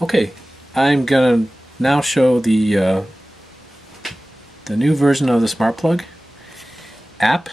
Okay, I'm gonna now show the uh, the new version of the Smart Plug app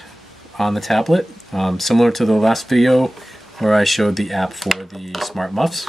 on the tablet, um, similar to the last video where I showed the app for the Smart Muffs.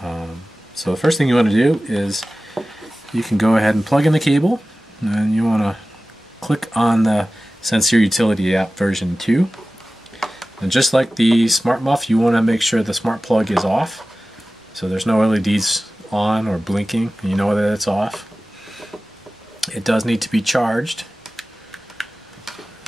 Um, so the first thing you want to do is you can go ahead and plug in the cable and you want to click on the Sensear Utility app version 2 and just like the Smart Muff you want to make sure the Smart Plug is off so there's no LEDs on or blinking. You know that it's off. It does need to be charged.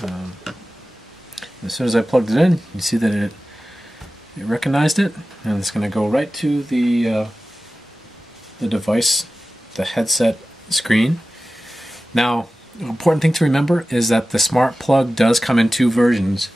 Um, as soon as I plugged it in you see that it it recognized it and it's going to go right to the uh, the device the headset screen. Now important thing to remember is that the smart plug does come in two versions.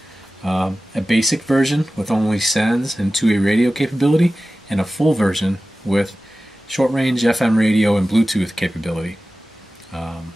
Um, a basic version with only SENS and two-way radio capability and a full version with short-range FM radio and Bluetooth capability um,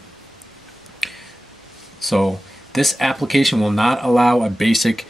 so this application will not allow a basic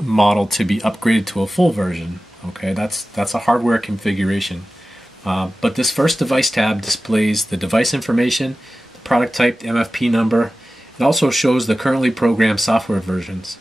model to be upgraded to a full version. Okay, that's that's a hardware configuration. Uh, but this first device tab displays the device information, the product type, the MFP number. It also shows the currently programmed software versions.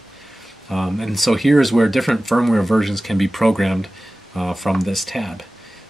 Um, and so here is where different firmware versions can be programmed uh, from this tab.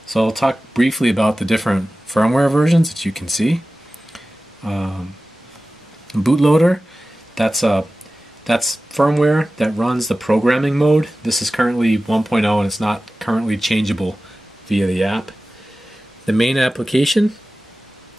So I'll talk briefly about the different firmware versions that you can see. Um, bootloader, that's a that's firmware that runs the programming mode. This is currently 1.0 and it's not currently changeable via the app. The main application,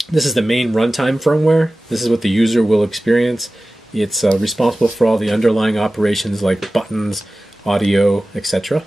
this is the main runtime firmware. This is what the user will experience. It's uh, responsible for all the underlying operations like buttons, audio, etc.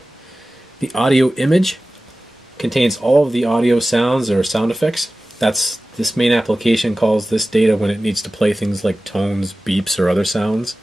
The audio image contains all of the audio sounds or sound effects. That's this main application calls this data when it needs to play things like tones, beeps, or other sounds.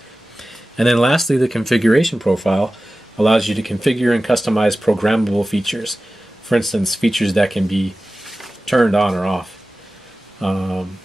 And then lastly, the configuration profile allows you to configure and customize programmable features. For instance, features that can be turned on or off. Um,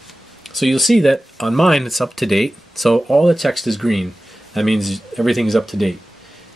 so you'll see that on mine it's up to date. So all the text is green. That means everything's up to date.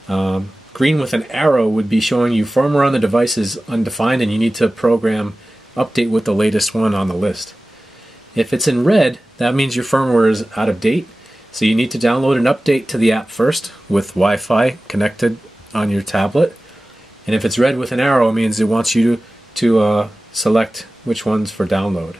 Um, green with an arrow would be showing you firmware on the device is undefined and you need to program update with the latest one on the list. If it's in red, that means your firmware is out of date so you need to download an update to the app first with Wi-Fi connected on your tablet. And if it's red with an arrow, it means it wants you to, to uh, select which ones for download.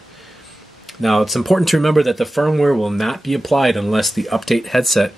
Now it's important to remember that the firmware will not be applied unless the update headset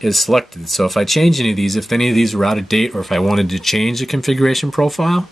is selected. So if I change any of these, if any of these were out of date or if I wanted to change the configuration profile,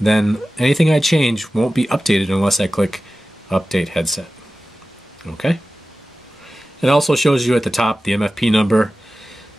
then anything I change won't be updated unless I click update headset. Okay? It also shows you at the top the MFP number,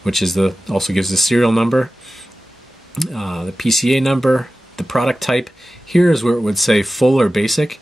which is the also gives the serial number, uh, the PCA number, the product type. Here is where it would say full or basic.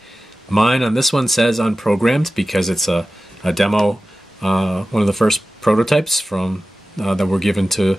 Mine on this one says unprogrammed because it's a, a demo, uh, one of the first prototypes from uh, that were given to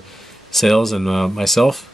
sales and uh, myself.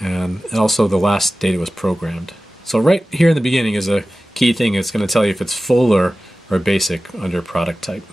And also the last data was programmed. So right here in the beginning is a key thing. It's going to tell you if it's full or, or basic under product type.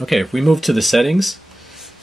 Okay, if we move to the settings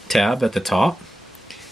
tab at the top,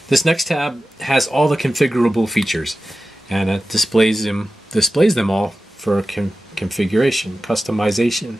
this next tab has all the configurable features and it displays them displays them all for configuration, customization.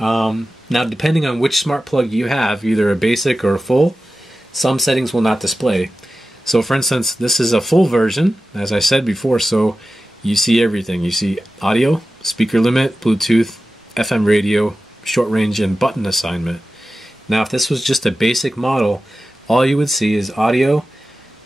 Um, now, depending on which smart plug you have, either a basic or a full, some settings will not display. So, for instance, this is a full version, as I said before, so you see everything. You see audio, speaker limit, Bluetooth, FM radio, short range, and button assignment. Now, if this was just a basic model, all you would see is audio,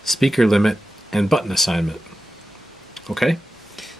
speaker limit, and button assignment. Okay?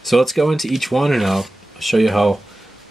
So let's go into each one and I'll show you how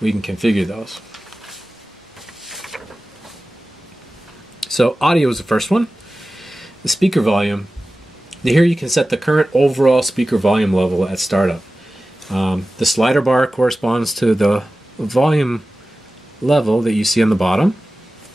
we can configure those. So audio is the first one. The speaker volume. Here you can set the current overall speaker volume level at startup. Um, the slider bar corresponds to the volume level that you see on the bottom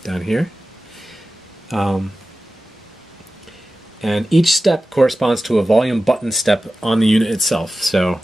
down here. Um, and each step corresponds to a volume button step on the unit itself. So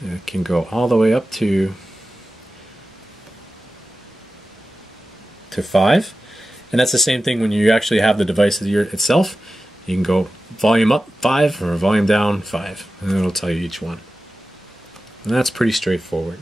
it can go all the way up to to five. And that's the same thing when you actually have the device itself. You can go volume up 5 or volume down 5, and it'll tell you each one. And that's pretty straightforward.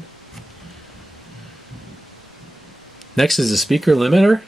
Next is the speaker limiter.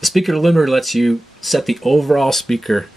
The speaker limiter lets you set the overall speaker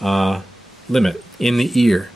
uh, limit in the ear.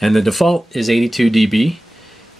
And the default is 82 dB,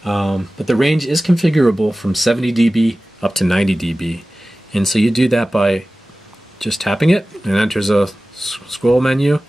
um, but the range is configurable from 70 dB up to 90 dB. And so you do that by just tapping it and enters a scroll menu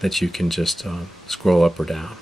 that you can just uh, scroll up or down.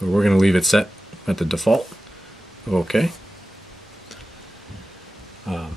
But we're going to leave it set at the default. Okay. Um,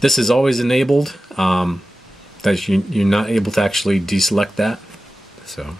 this is always enabled. Um, that you, you're not able to actually deselect that. So,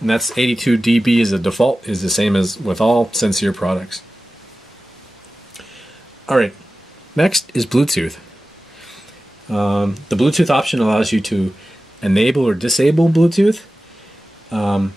and that's 82 dB as a default is the same as with all Sensear products. All right, next is Bluetooth. Um, the Bluetooth option allows you to enable or disable Bluetooth, um,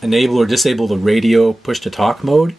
enable or disable the radio push to talk mode,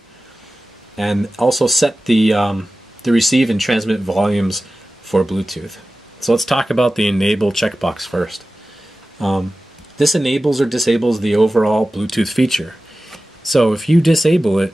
and also set the um, the receive and transmit volumes for Bluetooth. So let's talk about the enable checkbox first. Um, this enables or disables the overall Bluetooth feature. So if you disable it,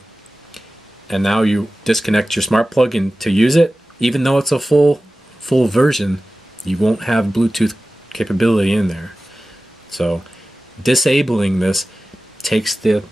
and now you disconnect your smart plug in to use it, even though it's a full full version, you won't have Bluetooth capability in there. So disabling this takes the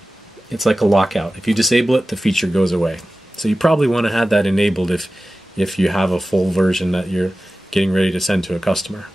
it's like a lockout. If you disable it, the feature goes away. So you probably want to have that enabled if if you have a full version that you're getting ready to send to a customer.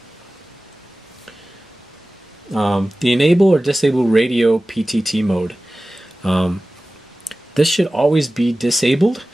Um, the enable or disable radio PTT mode. Um, this should always be disabled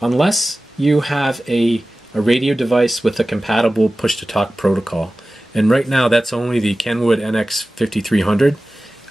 unless you have a, a radio device with a compatible push to talk protocol. And right now that's only the Kenwood NX5300.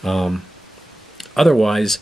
Um, otherwise,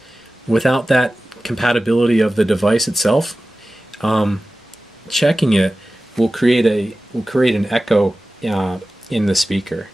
without that compatibility of the device itself, um, checking it will create a will create an echo uh, in the speaker.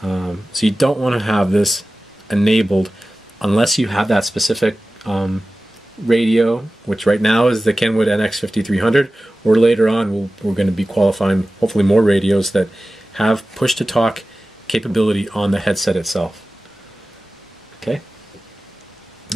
Um, so you don't want to have this enabled unless you have that specific um, radio, which right now is the Kenwood NX5300, or later on we'll, we're going to be qualifying hopefully more radios that have push to talk capability on the headset itself. Okay.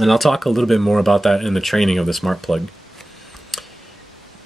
And I'll talk a little bit more about that in the training of the smart plug.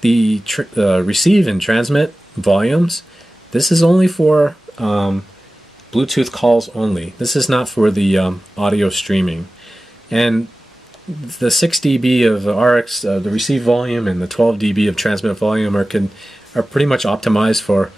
The uh, receive and transmit volumes, this is only for um, Bluetooth calls only. This is not for the um, audio streaming. And the 6 dB of RX, uh, the receive volume, and the 12 dB of transmit volume are, can, are pretty much optimized for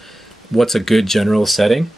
what's a good general setting.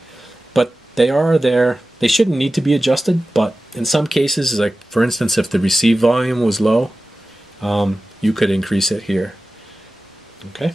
But they are there. They shouldn't need to be adjusted, but in some cases, like for instance, if the receive volume was low, um, you could increase it here. Okay.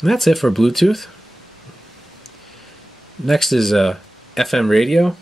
And that's it for Bluetooth. Next is uh, FM radio.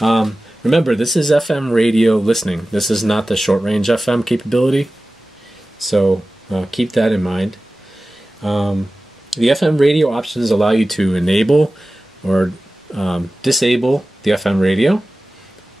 Um, remember, this is FM radio listening. This is not the short range FM capability. So uh, keep that in mind. Um, the FM radio options allow you to enable or um, disable the FM radio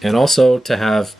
and also to have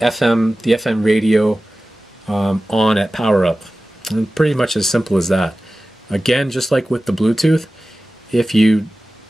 FM the FM radio um, on at power up. And pretty much as simple as that. Again, just like with the Bluetooth, if you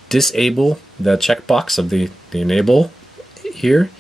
disable the checkbox of the, the enable here,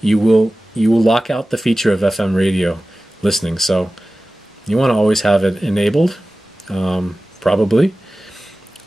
you will you will lock out the feature of FM radio listening. So you want to always have it enabled, um, probably.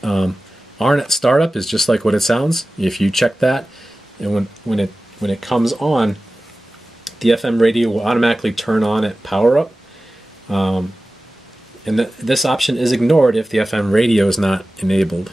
Um, On at startup is just like what it sounds. If you check that, and when when it when it comes on, the FM radio will automatically turn on at power up. Um, and the, this option is ignored if the FM radio is not enabled.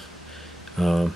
Um,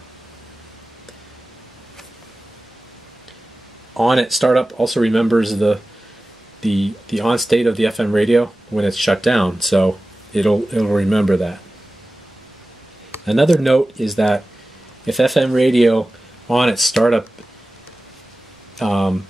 On at startup also remembers the the the on state of the FM radio when it's shut down, so it'll it'll remember that. Another note is that if FM radio on its startup um,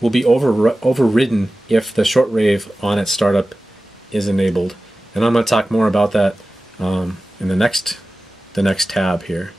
will be over overridden if the shortwave on its startup is enabled, and I'm going to talk more about that um, in the next the next tab here.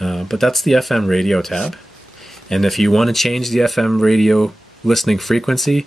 Uh, but that's the FM radio tab. And if you want to change the FM radio listening frequency,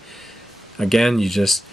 again, you just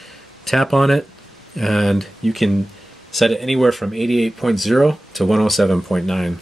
tap on it and you can set it anywhere from 88.0 to 107.9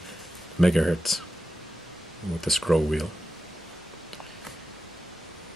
megahertz with the scroll wheel.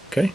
Okay.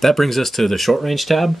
That brings us to the short range tab.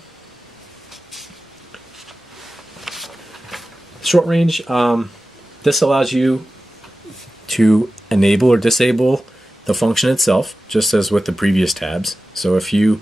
Short range, um, this allows you to enable or disable the function itself, just as with the previous tabs. So if you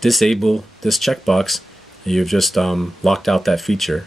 disable this checkbox, you've just um, locked out that feature.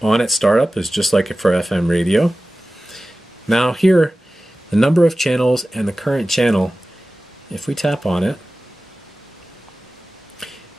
On at startup is just like it for FM radio. Now here, the number of channels and the current channel, if we tap on it,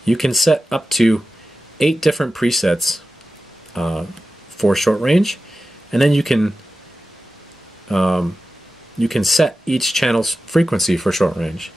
you can set up to eight different presets uh, for short range, and then you can um, you can set each channel's frequency for short range.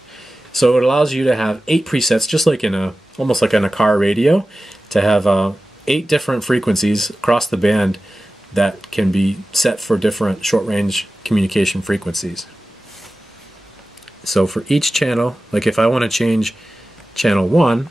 So it allows you to have eight presets, just like in a almost like in a car radio, to have uh, eight different frequencies across the band that can be set for different short range communication frequencies. So for each channel, like if I want to change channel 1,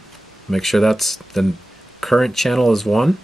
make sure that's the current channel is 1,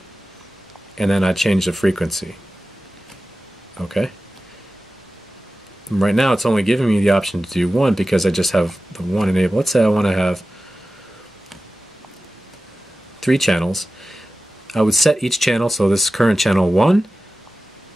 and then I change the frequency. Okay. Right now it's only giving me the option to do 1 because I just have the 1 enabled. Let's say I want to have three channels. I would set each channel, so this is current channel 1,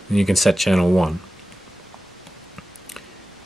and you can set channel 1.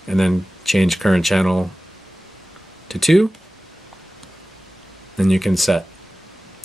And then change current channel to 2, then you can set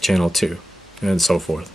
channel 2, and so forth.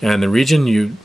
And the region you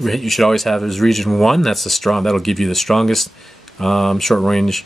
you should always have is region 1, that's the strong, that'll give you the strongest um, short range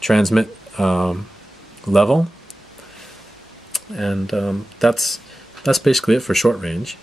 transmit um, level. And um, that's that's basically it for short range.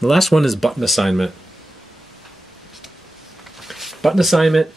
The last one is button assignment. Button assignment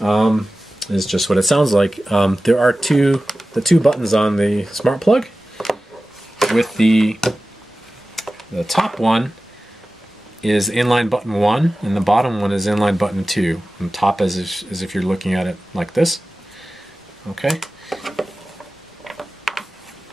um, is just what it sounds like. Um, there are two, the two buttons on the smart plug. With the the top one is inline button one, and the bottom one is inline button two. And top is as if you're looking at it like this. Okay.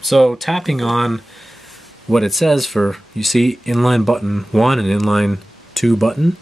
So tapping on what it says for, you see inline button 1 and inline 2 button,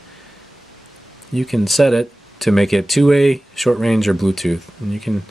you can set it to make it two-way, short range, or Bluetooth. And you can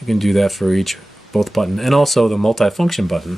you can do that for each both button and also the multi-function button,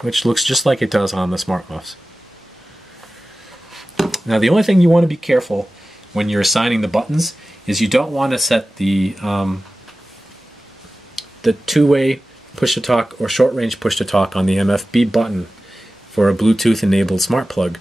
which looks just like it does on the smart muffs. Now the only thing you want to be careful when you're assigning the buttons is you don't want to set the um, the two-way push to talk or short range push to talk on the MFB button for a Bluetooth enabled smart plug.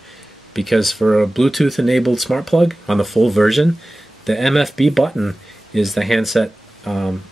Because for a Bluetooth enabled smart plug on the full version, the MFB button is the handset um,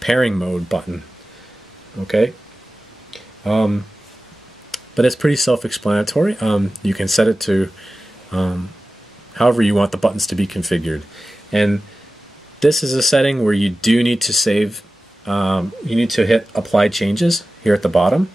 pairing mode button. Okay? Um, but it's pretty self explanatory. Um, you can set it to um, however you want the buttons to be configured. And this is a setting where you do need to save um, you need to hit apply changes here at the bottom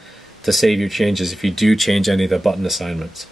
to save your changes if you do change any of the button assignments.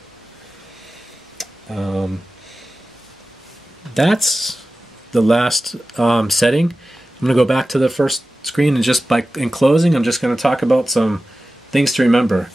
Um, that's the last um, setting. I'm going to go back to the first screen and just by in closing I'm just going to talk about some things to remember.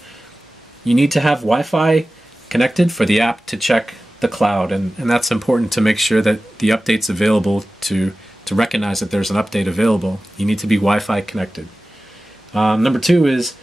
You need to have Wi-Fi connected for the app to check the cloud and, and that's important to make sure that the update's available to to recognize that there's an update available, you need to be Wi-Fi connected. Um, number two is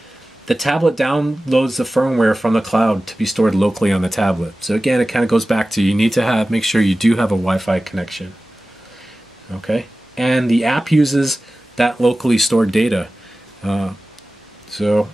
the tablet downloads the firmware from the cloud to be stored locally on the tablet. So again, it kind of goes back to you need to have make sure you do have a Wi-Fi connection. Okay, and the app uses that locally stored data. Uh, so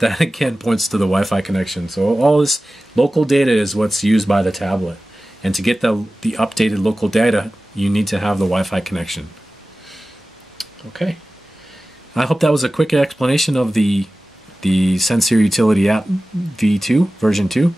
that again points to the Wi-Fi connection. So all this local data is what's used by the tablet. And to get the, the updated local data, you need to have the Wi-Fi connection. Okay. I hope that was a quick explanation of the the Sensear Utility app V2 version 2.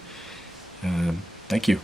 Um, thank you.